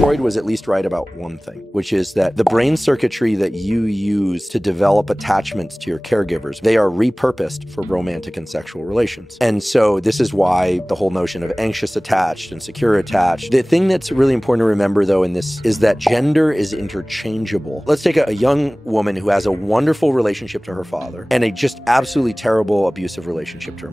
Freud was at least right about one thing, which is that the brain circuitry that you use to develop attachments to your caregivers, they are repurposed for romantic and sexual relations. And so this is why the whole notion of anxious attached and secure attached. The thing that's really important to remember though in this is that gender is interchangeable. Let's take a, a young woman who has a wonderful relationship to her father and a just absolutely terrible abusive relationship to her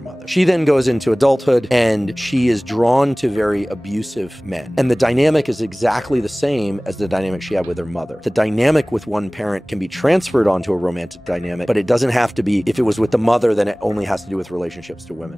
mother. She then goes into adulthood and she is drawn to very abusive men. And the dynamic is exactly the same as the dynamic she had with her mother. The dynamic with one parent can be transferred onto a romantic dynamic, but it doesn't have to be, if it was with the mother, then it only has to do with relationships to women.